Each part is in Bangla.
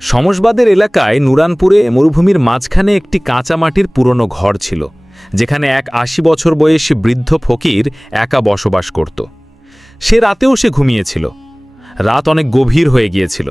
সমসবাদের এলাকায় নুরানপুরে মরুভূমির মাঝখানে একটি কাঁচা মাটির পুরনো ঘর ছিল, যেখানে এক আশি বছর বয়সী বৃদ্ধ ফকির একা বসবাস করত। সে রাতেও সে ঘুমিয়েছিল। রাত অনেক গভীর হয়ে গিয়েছিল।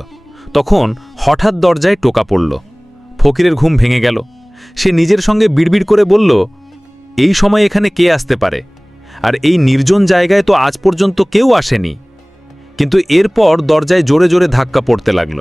তখন হঠাৎ দরজায় টোকা পড়ল। ফকিরের ঘুম ভেঙে গেল। সে নিজের সঙ্গে বিড়বিড় করে বলল, এই সময় এখানে কে আসতে পারে? আর এই নির্জন জায়গায় তো আজ পর্যন্ত কেউ আসেনি। কিন্তু এরপর দরজায় জোরে জোরে ধাক্কা পড়তে লাগল।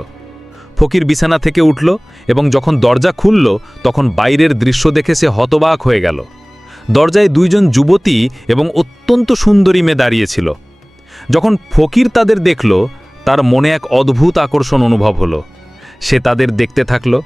ফকির বিছানা থেকে উঠল এবং যখন দরজা খুলল, তখন বাইরের দৃশ্য দেখে সে হতবাক হয়ে গেল। দরজায় দুইজন যুবতী এবং অত্যন্ত সুন্দরী মেয়ে দাঁড়িয়েছিল যখন ফকির তাদের দেখল, তার মনে এক অদ্ভুত আকর্ষণ অনুভব হলো। সে তাদের দেখতে থাকল,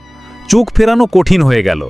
চোখ ফেরানো কঠিন হয়ে গেল।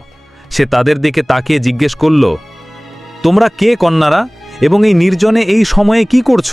সে তাদের দিকে তাকিয়ে জিজ্ঞেস করল, তোমরা কে কন্যারা? এবং এই নির্জনে এই সময়ে কি করছ?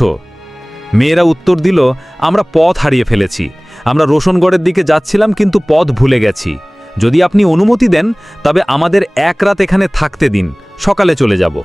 মেয়েরা উত্তর দিল, আমরা পথ হারিয়ে ফেলেছি। আমরা রোশনগড়ের দিকে যাচ্ছিলাম, কিন্তু পথ ভুলে গেছি। যদি আপনি অনুমতি দেন, তবে আমাদের এক রাত এখানে থাকতে দিন, সকালে চলে যাব।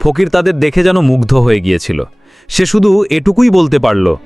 ফকির তাদের দেখে যেন মুগ্ধ হয়ে গিয়েছিল। সে শুধু এটুকুই বলতে পারল,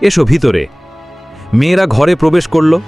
এসো ভিতরে। মেয়েরা ঘরে প্রবেশ করল।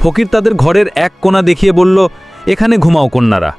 ফকির তাদের ঘরের এক কোণা দেখিয়ে বলল, এখানে ঘুমাও কন্যারা।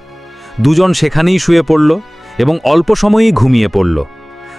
দুজন সেখানেই শুয়ে পড়ল এবং অল্প সময়েই ঘুমিয়ে পড়ল।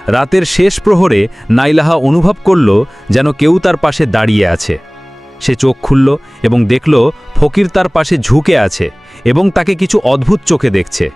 রাতের শেষ প্রহরে নাইলাহা অনুভব করল যেন কেউ তার পাশে দাঁড়িয়ে আছে। সে চোখ খুলল এবং দেখল ফকির তার পাশে ঝুঁকে আছে এবং তাকে কিছু অদ্ভুত চোখে দেখছে।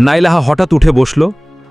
নাইলাহা হঠাৎ উঠে বসল,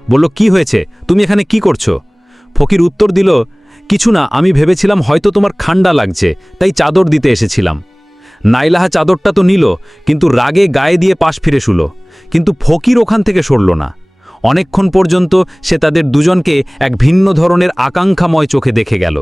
বলল, কি হয়েছে? তুমি এখানে কি করছ? ফকির উত্তর দিল, কিছু না, আমি ভেবেছিলাম হয়তো তোমার ঠান্ডা লাগছে, তাই চাদর দিতে এসেছিলাম। নাইলাহা চাদরটা তো নিল, কিন্তু রাগে গায়ে দিয়ে পাশ ফিরে শুল, কিন্তু ফকির ওখান থেকে সরল না। অনেকক্ষণ পর্যন্ত সে তাদের দুজনকে এক ভিন্ন ধরনের আকাঙ্ক্ষাময় চোখে দেখে গেল।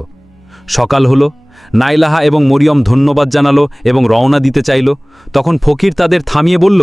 সকাল হলো নাইলাহা এবং মরিয়ম ধন্যবাদ জানালো এবং রওনা দিতে চাইল। তখন ফকির তাদের থামিয়ে বলল,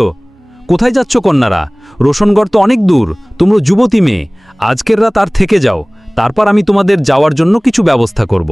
কোথায় যাচ্ছ কন্যারা? রোশনগড় তো অনেক দূর। তোমরা যুবতী মেয়ে। আজকের রাত আর থেকে যাও। তারপর আমি তোমাদের যাওয়ার জন্য কিছু ব্যবস্থা করব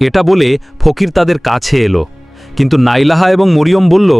এটা বলে ফকির তাদের কাছে এলো। কিন্তু নাইলাহা এবং মরিয়ম বলল,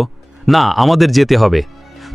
না, আমাদের যেতে হবে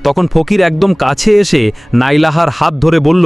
তখন ফকির একদম কাছে এসে নাইলাহার হাত ধরে বলল,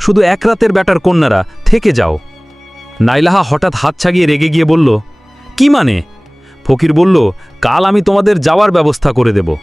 শুধু এক রাতের ব্যাটার কন্যারা, থেকে যাও নাইলাহা হঠাৎ হাত ছাগিয়ে রেগে গিয়ে বলল কি মানে? ফকির বলল, কাল আমি তোমাদের যাওয়ার ব্যবস্থা করে দেব।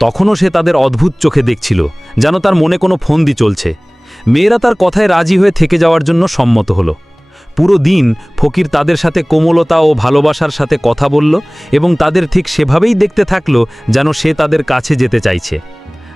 তখনও সে তাদের অদ্ভুত চোখে দেখছিল, যেন তার মনে কোনো ফন্দি চলছে। মেয়েরা তার কথায় রাজি হয়ে থেকে যাওয়ার জন্য সম্মত হলো। পুরো দিন ফকির তাদের সাথে কোমলতা ও ভালোবাসার সাথে কথা বলল এবং তাদের ঠিক সেভাবেই দেখতে থাকল যেন সে তাদের কাছে যেতে চাইছে।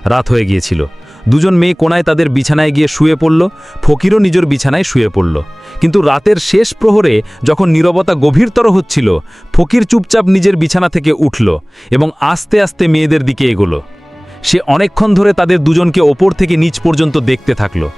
রাত হয়ে গিয়েছিল। দুজন মেয়ে কোনায় তাদের বিছানায় গিয়ে শুয়ে পড়ল, ফকিরও নিজের বিছানায় শুয়ে পড়ল। কিন্তু রাতের শেষ প্রহরে যখন নীরবতা গভীরতর হচ্ছিল, ফকির চুপচাপ নিজের বিছানা থেকে উঠল এবং আস্তে আস্তে মেয়েদের দিকে এগোলো। সে অনেকক্ষণ ধরে তাদের দুজনকে ওপর থেকে নিচ পর্যন্ত দেখতে থাকল।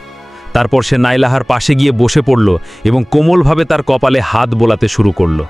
তারপর সে নাইলাহার পাশে গিয়ে বসে পড়ল এবং কোমলভাবে তার কপালে হাত বোলাতে শুরু করল।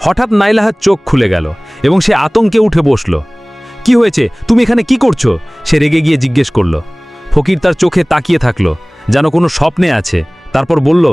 হঠাৎ নাইলাহার চোখ খুলে গেল এবং সে আতঙ্কে উঠে বসল। কি হয়েছে? তুমি এখানে কি করছ? সে রেগে গিয়ে জিজ্ঞেস করল। ফকির তার চোখে তাকিয়ে থাকল, যেন কোনো স্বপ্নে আছে। তারপর বলল,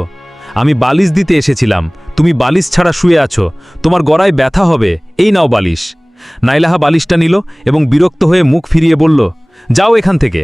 আমি বালিশ দিতে এসেছিলাম। তুমি বালিশ ছাড়া শুয়ে আছো। তোমার গড়ায় ব্যথা হবে। এই নাও বালিশ। নাইলাহা বালিশটা নিল এবং বিরক্ত হয়ে মুখ ফিরিয়ে বলল, যাও এখান থেকে।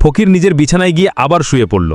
ফকির নিজের বিছানায় গিয়ে আবার শুয়ে পড়ল।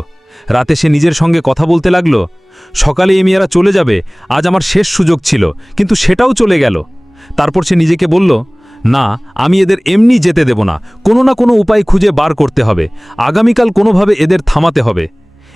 রাতে সে নিজের সঙ্গে কথা বলতে লাগল, সকালে এই মেয়েরা চলে যাবে। আজ আমার শেষ সুযোগ ছিল, কিন্তু সেটাও চলে গেল। তারপর সে নিজেকে বলল না, আমি এদের এমনি যেতে দেব না। কোনো না কোনো উপায় খুঁজে বার করতে হবে। আগামীকাল কোনোভাবে এদের থামাতে হবে।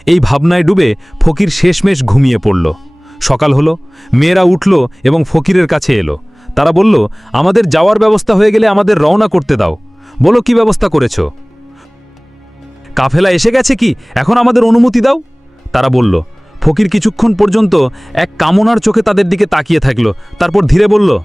এই ভাবনায় ডুবে ফকির শেষমেশ ঘুমিয়ে পড়ল। সকাল হলো, মেয়েরা উঠল এবং ফকিরের কাছে এলো। তারা বলল, আমাদের যাওয়ার ব্যবস্থা হয়ে গেলে আমাদের রওনা করতে দাও। বলো কি ব্যবস্থা করেছ? কাফেলা এসে গেছে কি? এখন আমাদের অনুমতি দাও? তারা বলল। ফকির কিছুক্ষণ পর্যন্ত এক কামনার চোখে তাদের দিকে তাকিয়ে থাকল। তারপর ধীরে বলল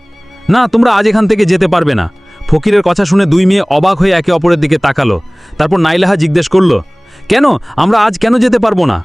না, তোমরা আজ এখান থেকে যেতে পারবে না। ফকিরের কথা শুনে দুই মেয়ে অবাক হয়ে একে অপরের দিকে তাকালো। তারপর নাইলাহা জিজ্ঞেস করল, কেন? আমরা আজ কেন যেতে পারব না?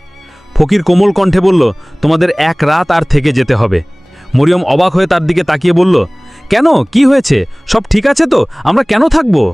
ফকির কোমল কণ্ঠে বলল, তোমাদের এক রাত আর থেকে যেতে হবে। মরিয়ম অবাক হয়ে তার দিকে তাকিয়ে বলল, কেন? কি হয়েছে? সব ঠিক আছে তো? আমরা কেন থাকব?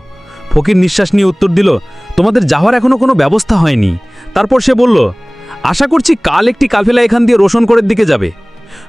ফকির নিঃশ্বাস নিয়ে উত্তর দিল, তোমাদের যাওয়ার এখনও কোনো ব্যবস্থা হয়নি। তারপর সে বলল, আশা করছি কাল একটি কাফেলা এখান দিয়ে রোশন রোশনকরের দিকে যাবে।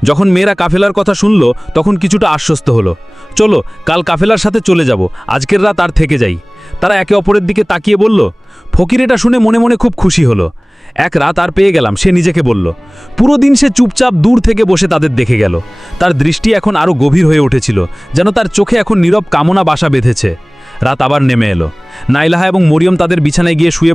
যখন মেয়েরা কাফেলার কথা শুনল, তখন কিছুটা আশ্বস্ত হলো। চলো, কাল কাফেলার সাথে চলে যাব, আজকের রাত আর থেকে যাই। তারা একে অপরের দিকে তাকিয়ে বলল, ফকির এটা শুনে মনে মনে খুব খুশি হলো। এক রাত আর পেয়ে গেলাম, সে নিজেকে বলল। পুরো দিন সে চুপচাপ দূর থেকে বসে তাদের দেখে গেল। তার দৃষ্টি এখন আরও গভীর হয়ে উঠেছিল, যেন তার চোখে এখন নীরব কামনা বাসা বেঁধেছে। রাত আবার নেমে এলো। নাইলাহা এবং মরিয়ম তাদের বিছানায় গিয়ে শুয়ে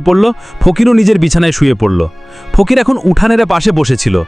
পড়ল, ফকিরও নিজের বিছানায় শুয়ে পড়ল। ফকির এখন উঠানেরা পাশে বসেছিল,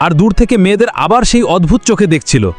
আর দূর থেকে মেয়েদের আবার সেই অদ্ভুত চোখে দেখছিল।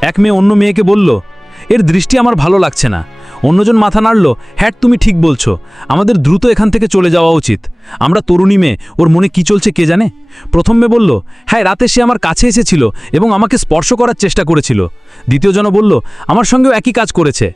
এক মেয়ে অন্য মেয়েকে বলল, এর দৃষ্টি আমার ভালো লাগছে না। অন্যজন মাথা নাড়ল, হ্যাট, তুমি ঠিক বলছো। আমাদের দ্রুত এখান থেকে চলে যাওয়া উচিত। আমরা তরুণী মেয়ে, ওর মনে কি চলছে কে জানে? প্রথম মেয়ে বলল হ্যাঁ রাতে সে আমার কাছে এসেছিল এবং আমাকে স্পর্শ করার চেষ্টা করেছিল। দ্বিতীয় জন বলল, আমার সঙ্গেও একই কাজ করেছে।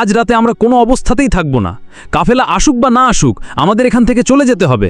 আজ রাতে আমরা কোনো অবস্থাতেই থাকব না। কাফেলা আসুক বা না আসুক, আমাদের এখান থেকে চলে যেতে হবে।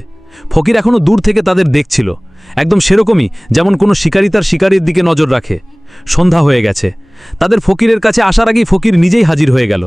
ফকির এখনও দূর থেকে তাদের দেখছিল, একদম সেরকমই যেমন কোনো শিকারী তার শিকারীর দিকে নজর রাখে। সন্ধ্যা হয়ে গেছে। তাদের ফকিরের কাছে আসার আগেই ফকির নিজেই হাজির হয়ে গেল।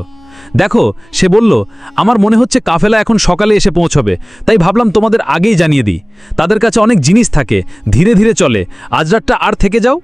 দেখো, সে বলল, আমার মনে হচ্ছে কাফেলা এখন সকালে এসে পৌঁছবে। তাই ভাবলাম তোমাদের আগেই জানিয়ে দিই। তাদের কাছে অনেক জিনিস থাকে, ধীরে ধীরে চলে। আজ রাতটা আর থেকে যাও?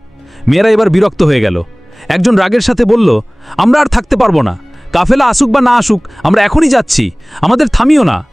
মেয়েরা এবার বিরক্ত হয়ে গেল। একজন রাগের সাথে বলল, আমরা আর থাকতে পারব না। কাফেলা আসুক বা না আসুক, আমরা এখনই যাচ্ছি। আমাদের থামিও না।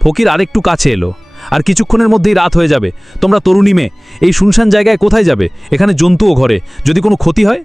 ফকির আরেকটু কাছে এলো। আর কিছুক্ষণের মধ্যেই রাত হয়ে যাবে। তোমরা তরুণী মেয়ে, এই শুনশান জায়গায় কোথায় যাবে? এখানে জন্তুও ঘরে। যদি কোনো ক্ষতি হয়?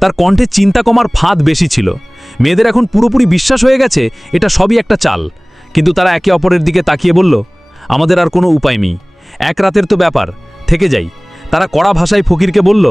তার কণ্ঠে চিন্তা কমার ফাঁদ বেশি ছিল। মেয়েদের এখন পুরোপুরি বিশ্বাস হয়ে গেছে, এটা সবই একটা চাল। কিন্তু তারা একে অপরের দিকে তাকিয়ে বলল, আমাদের আর কোনো উপায় নেই। এক রাতের তো ব্যাপার, থেকে যাই। তারা কড়া ভাষায় ফকিরকে বলল,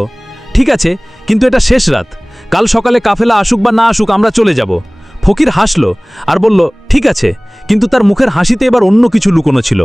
ঠিক আছে, কিন্তু এটা শেষ রাত। কাল সকালে কাফেলা আসুক বা না আসুক, আমরা চলে যাব। ফকির হাসল আর বলল, ঠিক আছে কিন্তু তার মুখের হাসিতে এবার অন্য কিছু লুকোনো ছিল।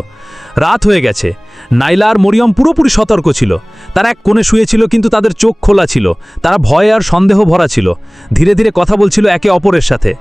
রাত হয়ে গেছে। নাইলা আর মরিয়ম পুরোপুরি সতর্ক ছিল। তারা এক কোণে শুয়েছিল কিন্তু তাদের চোখ খোলা ছিল। তারা ভয় আর সন্দেহ ভরা ছিল। ধীরে ধীরে কথা বলছিল একে অপরের সাথে।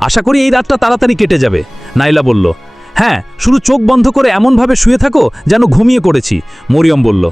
আশা করি এই রাতটা তাড়াতাড়ি কেটে যাবে, নাইলা বলল। হ্যাঁ শুধু চোখ বন্ধ করে এমনভাবে শুয়ে থাকো যেন ঘুমিয়ে করেছি মরিয়ম বলল।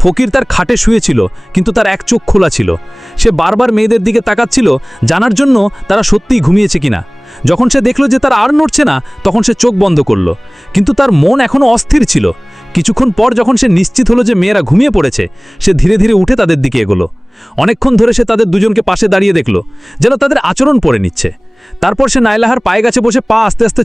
ফকির তার খাটে শুয়েছিল, কিন্তু তার এক চোখ খোলা ছিল। সে বারবার মেয়েদের দিকে তাকাচ্ছিল, জানার জন্য তারা সত্যিই ঘুমিয়েছে কিনা। যখন সে দেখল যে তার আর নড়ছে না, তখন সে চোখ বন্ধ করল। কিন্তু তার মন এখনও অস্থির ছিল। কিছুক্ষণ পর যখন সে নিশ্চিত হলো যে মেয়েরা ঘুমিয়ে পড়েছে, সে ধীরে ধীরে উঠে তাদের দিকে এগোলো। অনেকক্ষণ ধরে সে তাদের দুজনকে পাশে দাঁড়িয়ে দেখল, যেন তাদের আচরণ পড়ে নিচ্ছে। তারপর সে নাইলাহার পায়ে গাছে বসে পা আস্তে আস্তে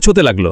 ছুতে লাগল।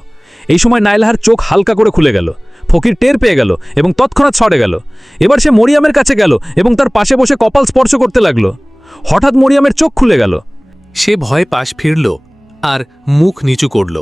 এই সময় নাইলাহার চোখ হালকা করে খুলে গেল, ফকির টের পেয়ে গেল এবং তৎক্ষণাৎ সরে গেল। এবার সে মরিয়ামের কাছে গেল এবং তার পাশে বসে কপাল স্পর্শ করতে লাগল। হঠাৎ মরিয়ামের চোখ খুলে গেল। সে ভয়ে পাশ ফিরল। আর মুখ নিচু করল।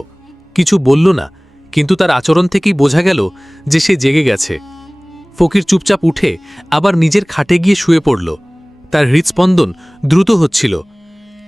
কিছু বলল না, কিন্তু তার আচরণ থেকেই বোঝা গেল যে সে জেগে গেছে। ফকির চুপচাপ উঠে আবার নিজের খাটে গিয়ে শুয়ে পড়ল। তার হৃৎস্পন্দন দ্রুত হচ্ছিল,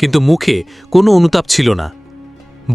কিন্তু মুখে কোনো অনুতাপ ছিল না।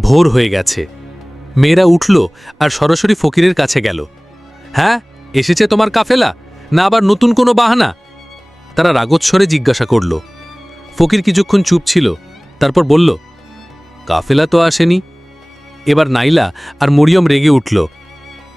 ভোর হয়ে গেছে। মেয়েরা উঠল আর সরাসরি ফকিরের কাছে গেল। হ্যাঁ এসেছে তোমার কাফেলা? না আবার নতুন কোনো বাহানা? তারা রাগৎস্বরে জিজ্ঞাসা করল। ফকির কিছুক্ষণ চুপ ছিল, তারপর বলল কাফেলা তো আসেনি। এবার নাইলা আর মরিয়ম রেগে উঠল।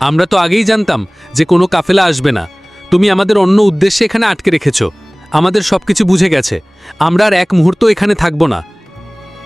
আমরা তো আগেই জানতাম যে কোনো কাফেলা আসবে না। তুমি আমাদের অন্য উদ্দেশ্যে এখানে আটকে রেখেছ। আমাদের সব কিছু বুঝে গেছে। আমরা আর এক মুহূর্ত এখানে থাকব না।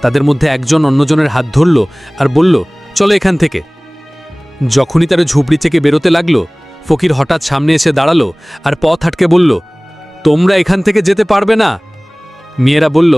তাদের মধ্যে একজন অন্যজনের হাত ধরল আর বলল, চলো এখান থেকে। যখনই তারা ঝুপড়ি থেকে বেরোতে লাগল, ফকির হঠাৎ সামনে এসে দাঁড়াল আর পথ আটকে বলল, তোমরা এখান থেকে যেতে পারবে না? মেয়েরা বলল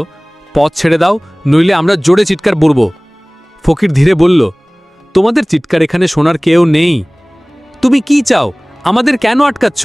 পথ ছেড়ে দাও, নইলে আমরা জোরে চিৎকার বলব ফকির ধীরে বলল, তোমাদের চিৎকার এখানে শোনার কেউ নেই। তুমি কি চাও? আমাদের কেন আটকাচ্ছ?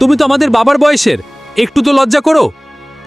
তুমি তো আমাদের বাবার বয়সের। একটু তো লজ্জা করো।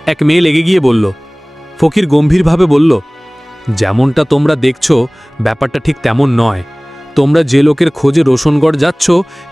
এক মেয়ে লেগে গিয়ে বলল, ফকির গম্ভীরভাবে বলল, যেমনটা তোমরা দেখছ, ব্যাপারটা ঠিক তেমন নয়। তোমরা যে লোকের খোঁজে রোশনগড় যাচ্ছ,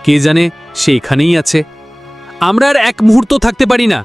কে জানে সে এখানেই আছে। আমরা আর এক মুহূর্ত থাকতে পারি না।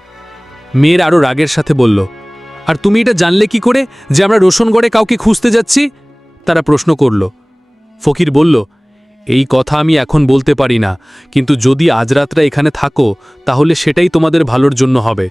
মেয়ের আরও রাগের সাথে বলল আর তুমি এটা জানলে কি করে যে আমরা রোশনগড়ে কাউকে খুঁজতে যাচ্ছি? তারা প্রশ্ন করল। ফকির বলল, এই কথা আমি এখন বলতে পারি না, কিন্তু যদি আজ রাতরা এখানে থাকো, তাহলে সেটাই তোমাদের ভালোর জন্য হবে।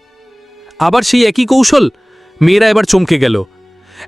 আবার সেই একই কৌশল? মেয়েরা এবার চমকে গেল।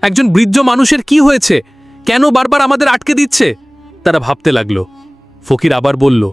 একজন বৃদ্ধ মানুষের কি হয়েছে? কেন বারবার আমাদের আটকে দিচ্ছে? তারা ভাবতে লাগল। ফকির আবার বলল,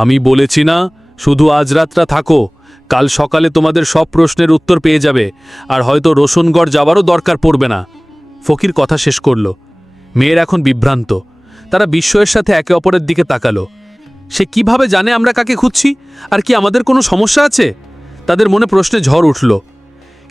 আমি বলেছি না, শুধু আজ রাতরা থাকো কাল সকালে তোমাদের সব প্রশ্নের উত্তর পেয়ে যাবে, আর হয়তো রোশনগড় যাওয়ারও দরকার পড়বে না। ফকির কথা শেষ করল। মেয়ের এখন বিভ্রান্ত। তারা বিস্ময়ের সাথে একে অপরের দিকে তাকালো। সে কীভাবে জানে আমরা কাকে খুঁজছি? আর কি আমাদের কোনো সমস্যা আছে? তাদের মনে প্রশ্নে ঝড় উঠল।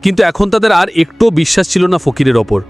কিন্তু এখন তাদের আর একটু বিশ্বাস ছিল না ফকিরের ওপর।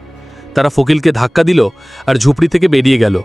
তারা ফকিরকে ধাক্কা দিল আর ঝুপড়ি থেকে বেরিয়ে গেল।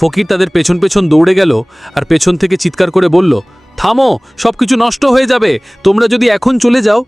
ফকির তাদের পেছন পেছন দৌড়ে গেল আর পেছন থেকে চিৎকার করে বলল থামো সব কিছু নষ্ট হয়ে যাবে। তোমরা যদি এখন চলে যাও।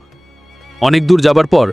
অনেক দূর যাবার পর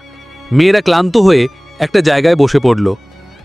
মেয়েরা ক্লান্ত হয়ে একটা জায়গায় বসে পড়ল।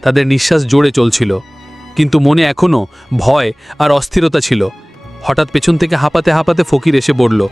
তাদের নিঃশ্বাস জোরে চলছিল। কিন্তু মনে এখনও ভয় আর অস্থিরতা ছিল। হঠাৎ পেছন থেকে হাঁপাতে হাঁপাতে ফকির এসে পড়ল।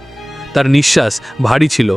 তার নিঃশ্বাস ভারী ছিল।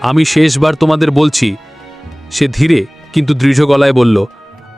আমি শেষবার তোমাদের বলছি। সে ধীরে কিন্তু দৃঢ় গলায় বলল,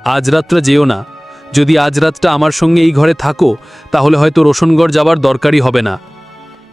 আজ রাতটা যেও না। যদি আজ রাতটা আমার সঙ্গে এই ঘরে থাকো, তাহলে হয়তো রোশনগড় যাবার দরকারই হবে না।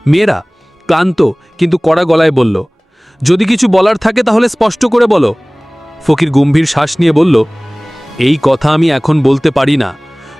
মেয়েরা, ক্লান্ত, কিন্তু কড়া গলায় বলল, যদি কিছু বলার থাকে তাহলে স্পষ্ট করে বলো। ফকির গম্ভীর শ্বাস নিয়ে বলল, এই কথা আমি এখন বলতে পারি না।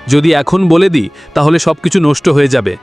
যদি এখন বলে দিই, তাহলে সব কিছু নষ্ট হয়ে যাবে।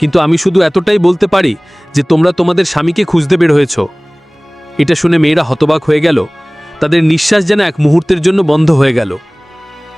কিন্তু আমি শুধু এতটাই বলতে পারি যে তোমরা তোমাদের স্বামীকে খুঁজতে বের হয়েছ। এটা শুনে মেয়েরা হতবাক হয়ে গেল। তাদের নিঃশ্বাস যেন এক মুহূর্তের জন্য বন্ধ হয়ে গেল।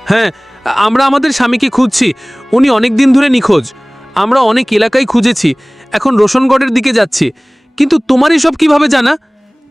হ্যাঁ আমরা আমাদের স্বামীকে খুঁজছি। উনি অনেক দিন ধরে নিখোঁজ। আমরা অনেক এলাকায় খুঁজেছি। এখন রোশনগড়ের দিকে যাচ্ছি। কিন্তু তোমারই সব কীভাবে জানা?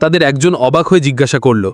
তাদের একজন অবাক হয়ে জিজ্ঞাসা করল।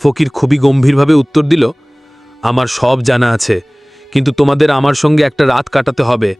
ফকির খুবই গম্ভীরভাবে উত্তর দিল, আমার সব জানা আছে, কিন্তু তোমাদের আমার সঙ্গে একটা রাত কাটাতে হবে।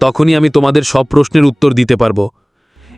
তখনই আমি তোমাদের সব প্রশ্নের উত্তর দিতে পারব।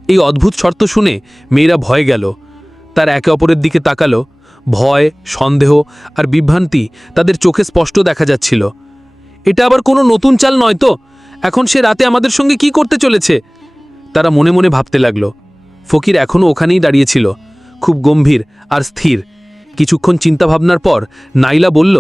এই অদ্ভুত শর্ত শুনে মেয়েরা ভয়ে গেল। তার একে অপরের দিকে তাকালো। ভয়, সন্দেহ আর বিভ্রান্তি তাদের চোখে স্পষ্ট দেখা যাচ্ছিল। এটা আবার কোনো নতুন চাল নয় তো? এখন সে রাতে আমাদের সঙ্গে কি করতে চলেছে? তারা মনে মনে ভাবতে লাগল, ফকির এখনও ওখানেই দাঁড়িয়েছিল, খুব গম্ভীর আর স্থির। কিছুক্ষণ চিন্তাভাবনার পর নাইলা বলল,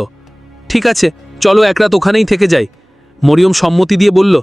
ঠিক আছে, চলো এক রাত ওখানেই থেকে যাই। মরিয়ম সম্মতি দিয়ে বলল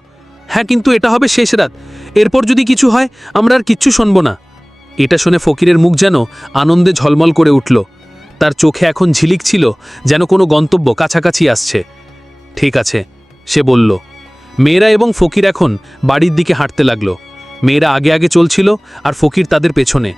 হ্যাঁ কিন্তু এটা হবে শেষ রাত। এরপর যদি কিছু হয়, আমরা আর কিচ্ছু শুনব না। এটা শুনে ফকিরের মুখ যেন আনন্দে ঝলমল করে উঠল। তার চোখে এখন ঝিলিক ছিল, যেন কোনো গন্তব্য কাছাকাছি আসছে। ঠিক আছে, সে বলল। মেয়েরা এবং ফকির এখন বাড়ির দিকে হাঁটতে লাগল। মেয়েরা আগে আগে চলছিল আর ফকির তাদের পেছনে।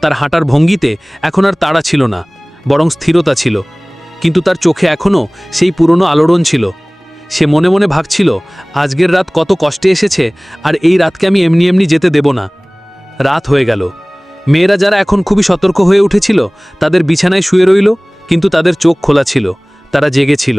তার হাঁটার ভঙ্গিতে এখন আর তাড়া ছিল না, বরং স্থিরতা ছিল। কিন্তু তার চোখে এখনও সেই পুরনো আলোড়ন ছিল। সে মনে মনে ভাবছিল, আজকের রাত কত কষ্টে এসেছে আর এই রাতকে আমি এমনি এমনি যেতে দেব না। রাত হয়ে গেল। মেয়েরা যারা এখন খুবই সতর্ক হয়ে উঠেছিল, তাদের বিছানায় শুয়ে রইল, কিন্তু তাদের চোখ খোলা ছিল, তারা জেগেছিল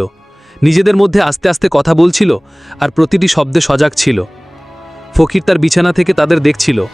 নিজেদের মধ্যে আস্তে আস্তে কথা বলছিল আর প্রতিটি শব্দে সজাগ ছিল। ফকির তার বিছানা থেকে তাদের দেখছিল।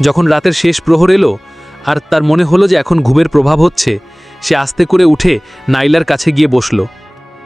যখন রাতের শেষ প্রহর এলো, আর তার মনে হলো যে এখন ঘুমের প্রভাব হচ্ছে, সে আস্তে করে উঠে নাইলার কাছে গিয়ে বসল।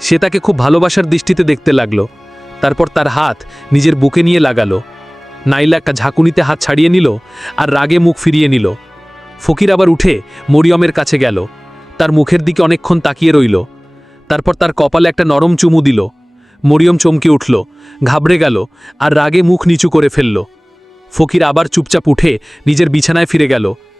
সে তাকে খুব ভালোবাসার দৃষ্টিতে দেখতে লাগল। তারপর তার হাত নিজের বুকে নিয়ে লাগালো। নাইলা একটা ঝাঁকুনিতে হাত ছাড়িয়ে নিল আর রাগে মুখ ফিরিয়ে নিল। ফকির আবার উঠে মরিয়মের কাছে গেল। তার মুখের দিকে অনেকক্ষণ তাকিয়ে রইল। তারপর তার কপালে একটা নরম চুমু দিল। মরিয়ম চমকে উঠল, ঘাবড়ে গেল আর রাগে মুখ নিচু করে ফেলল। ফকির আবার চুপচাপ উঠে নিজের বিছানায় ফিরে গেল।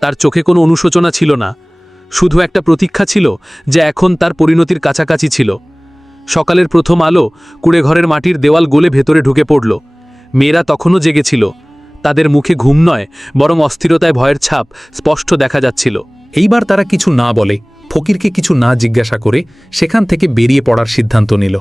তার চোখে কোনো অনুশোচনা ছিল না, শুধু একটা প্রতীক্ষা ছিল যে এখন তার পরিণতির কাছাকাছি ছিল। সকালের প্রথম আলো কুড়ে ঘরের মাটির দেওয়াল গলে ভেতরে ঢুকে পড়ল। মেয়েরা তখনও জেগেছিল। তাদের মুখে ঘুম নয়, বরং অস্থিরতায় ভয়ের ছাপ স্পষ্ট দেখা যাচ্ছিল। এইবার তারা কিছু না বলে, ফকিরকে কিছু না জিজ্ঞাসা করে সেখান থেকে বেরিয়ে পড়ার সিদ্ধান্ত নিল।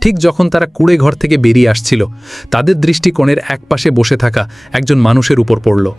ঠিক যখন তারা কুড়ে ঘর থেকে বেরিয়ে আসছিল তাদের দৃষ্টিকোণের একপাশে বসে থাকা একজন মানুষের উপর পড়ল।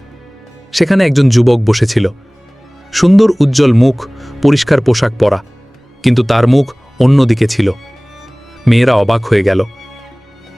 সেখানে একজন যুবক বসেছিল। সুন্দর উজ্জ্বল মুখ পরিষ্কার পোশাক পরা কিন্তু তার মুখ অন্যদিকে ছিল। মেয়েরা অবাক হয়ে গেল।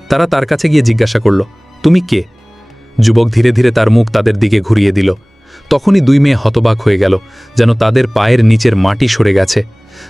তারা তার কাছে গিয়ে জিজ্ঞাসা করল তুমি কে? যুবক ধীরে ধীরে তার মুখ তাদের দিকে ঘুরিয়ে দিল। তখনই দুই মেয়ে হতবাক হয়ে গেল যেন তাদের পায়ের নিচের মাটি সরে গেছে।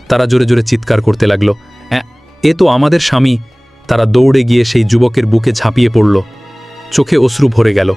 তারা জোরে জোরে চিৎকার করতে লাগল। "অ্যাঁ, এ তো আমাদের স্বামী। তারা দৌড়ে গিয়ে সেই যুবকের বুকে ঝাঁপিয়ে পড়ল। চোখে অশ্রু ভরে গেল।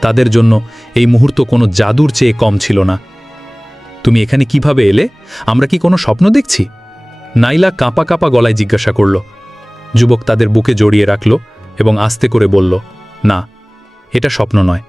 তাদের জন্য এই মুহূর্ত কোনো জাদুর চেয়ে কম ছিল না। তুমি এখানে কীভাবে এলে? আমরা কি কোনো স্বপ্ন দেখছি? নাইলা কাঁপা কাঁপা গলায় জিজ্ঞাসা করল। যুবক তাদের বুকে জড়িয়ে রাখল এবং আস্তে করে বলল, না, এটা স্বপ্ন নয়।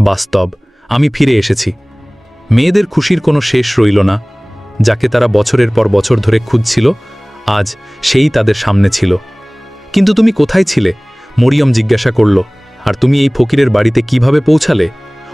বাস্তব। আমি ফিরে এসেছি। মেয়েদের খুশির কোনো শেষ রইল না। যাকে তারা বছরের পর বছর ধরে খুঁজছিল আজ সেই তাদের সামনে ছিল। কিন্তু তুমি কোথায় ছিলে? মরিয়ম জিজ্ঞাসা করল, আর তুমি এই ফকিরের বাড়িতে কীভাবে পৌঁছালে?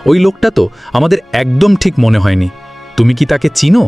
ওই লোকটা তো আমাদের একদম ঠিক মনে হয়নি। তুমি কি তাকে চিনো?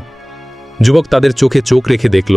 যুবক তাদের চোখে চোখ রেখে দেখল।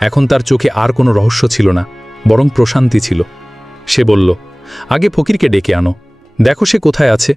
এখন তার চোখে আর কোনো রহস্য ছিল না, বরং প্রশান্তি ছিল। সে বলল, আগে ফকিরকে ডেকে আনো। দেখো সে কোথায় আছে।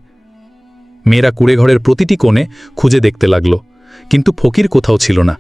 মেয়েরা কুড়েঘরের প্রতিটি কোণে খুঁজে দেখতে লাগল, কিন্তু ফকির কোথাও ছিল না।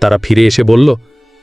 তারা ফিরে এসে বলল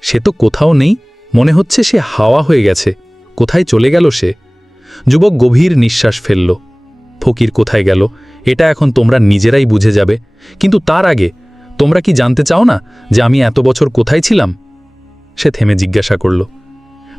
সে তো কোথাও নেই, মনে হচ্ছে সে হাওয়া হয়ে গেছে। কোথায় চলে গেল সে? যুবক গভীর নিঃশ্বাস ফেলল। ফকির কোথায় গেল? এটা এখন তোমরা নিজেরাই বুঝে যাবে। কিন্তু তার আগে, তোমরা কি জানতে চাও না যে আমি এত বছর কোথায় ছিলাম? সে থেমে জিজ্ঞাসা করল।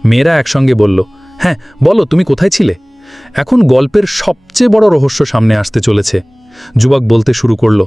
মেয়েরা একসঙ্গে বলল হ্যাঁ বলো, তুমি কোথায় ছিলে? এখন গল্পের সবচেয়ে বড় রহস্য সামনে আসতে চলেছে। যুবক বলতে শুরু করল,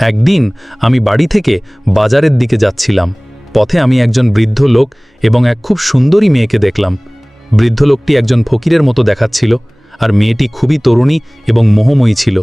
একদিন আমি বাড়ি থেকে বাজারের দিকে যাচ্ছিলাম। পথে আমি একজন বৃদ্ধ লোক এবং এক খুব সুন্দরী মেয়েকে দেখলাম। বৃদ্ধ লোকটি একজন ফকিরের মতো দেখাচ্ছিল আর মেয়েটি খুবই তরুণী এবং মোহময়ী ছিল।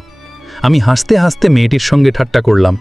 আমি হাসতে হাসতে মেয়েটির সঙ্গে ঠাট্টা করলাম।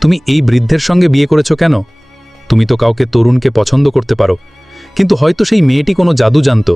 তুমি এই বৃদ্ধের সঙ্গে বিয়ে করেছ কেন? তুমি তো কাউকে তরুণকে পছন্দ করতে পারো। কিন্তু হয়তো সেই মেয়েটি কোনো জাদু জানত।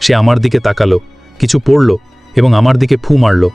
সে আমার দিকে তাকালো, কিছু পড়ল এবং আমার দিকে ফু মারল।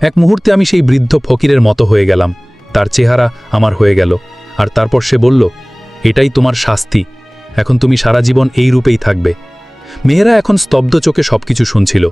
এক মুহূর্তে আমি সেই বৃদ্ধ ফকিরের মতো হয়ে গেলাম। তার চেহারা আমার হয়ে গেল। আর তারপর সে বলল এটাই তোমার শাস্তি। এখন তুমি সারা জীবন এই রূপেই থাকবে। মেয়েরা এখন স্তব্ধ চোখে সবকিছু শুনছিল।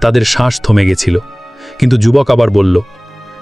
তাদের শ্বাস থমে গেছিল। কিন্তু যুবক আবার বলল,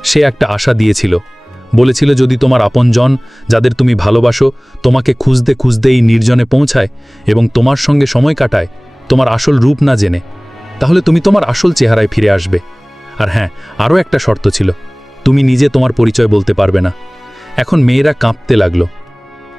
সে একটা আশা দিয়েছিল। বলেছিল যদি তোমার আপনজন, যাদের তুমি ভালোবাসো, তোমাকে খুঁজতে খুঁজতে এই নির্জনে পৌঁছায় এবং তোমার সঙ্গে সময় কাটায়, তোমার আসল রূপ না জেনে, তাহলে তুমি তোমার আসল চেহারায় ফিরে আসবে। আর হ্যাঁ আরও একটা শর্ত ছিল। তুমি নিজে তোমার পরিচয় বলতে পারবে না। এখন মেয়েরা কাঁপতে লাগল।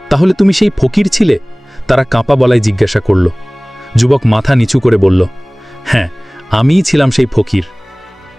তাহলে তুমি সেই ফকির ছিলে? তারা কাঁপা বলায় জিজ্ঞাসা করল। যুবক মাথা নিচু করে বলল হ্যাঁ আমিই ছিলাম সেই ফকির।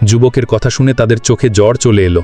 যুবকের কথা শুনে তাদের চোখে জ্বর চলে এলো।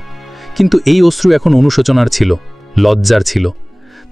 কিন্তু এই অশ্রু এখন অনুশোচনার ছিল, লজ্জার ছিল।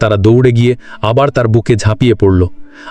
তারা দৌড়ে গিয়ে আবার তার বুকে ঝাঁপিয়ে পড়ল।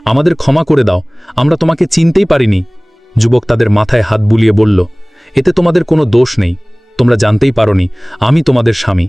আমাদের ক্ষমা করে দাও, আমরা তোমাকে চিনতেই পারিনি। যুবক তাদের মাথায় হাত বুলিয়ে বলল, এতে তোমাদের কোনো দোষ নেই, তোমরা জানতেই পারোনি, আমি তোমাদের স্বামী।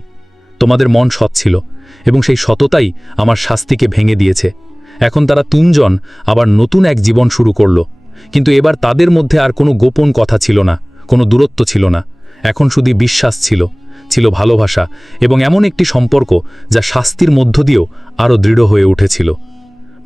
তোমাদের মন সৎ ছিল এবং সেই সততাই আমার শাস্তিকে ভেঙে দিয়েছে। এখন তারা তিনজন আবার নতুন এক জীবন শুরু করল। কিন্তু এবার তাদের মধ্যে আর কোনো গোপন কথা ছিল না, কোনো দূরত্ব ছিল না। এখন শুধু বিশ্বাস ছিল ছিল ভালোবাসা এবং এমন একটি সম্পর্ক যা শাস্তির মধ্য দিয়েও আরও দৃঢ় হয়ে উঠেছিল।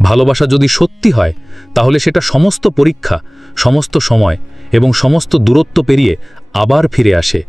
ভালোবাসা যদি সত্যি হয়, তাহলে সেটা সমস্ত পরীক্ষা, সমস্ত সময় এবং সমস্ত দূরত্ব পেরিয়ে আবার ফিরে আসে।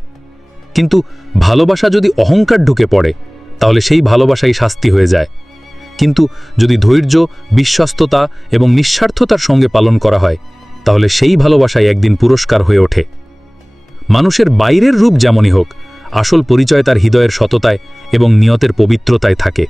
কিন্তু ভালোবাসা যদি অহংকার ঢুকে পড়ে, তাহলে সেই ভালোবাসাই শাস্তি হয়ে যায়। কিন্তু যদি ধৈর্য, বিশ্বস্ততা এবং নিঃস্বার্থতার সঙ্গে পালন করা হয়, তাহলে সেই ভালোবাসাই একদিন পুরস্কার হয়ে ওঠে। মানুষের বাইরের রূপ যেমনই হোক, আসল পরিচয় তার হৃদয়ের সততায় এবং নিয়তের পবিত্রতায় থাকে।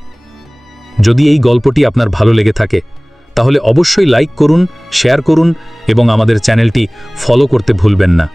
যদি এই গল্পটি আপনার ভালো লেগে থাকে, তাহলে অবশ্যই লাইক করুন, শেয়ার করুন এবং আমাদের চ্যানেলটি ফলো করতে ভুলবেন না।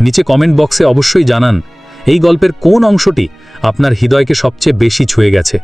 নিচে কমেন্ট বক্সে অবশ্যই জানান এই গল্পের কোন অংশটি আপনার হৃদয়কে সবচেয়ে বেশি ছুঁয়ে গেছে?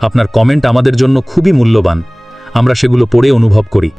আপনার কমেন্ট আমাদের জন্য খুবই মূল্যবান। আমরা সেগুলো পড়ে অনুভব করি।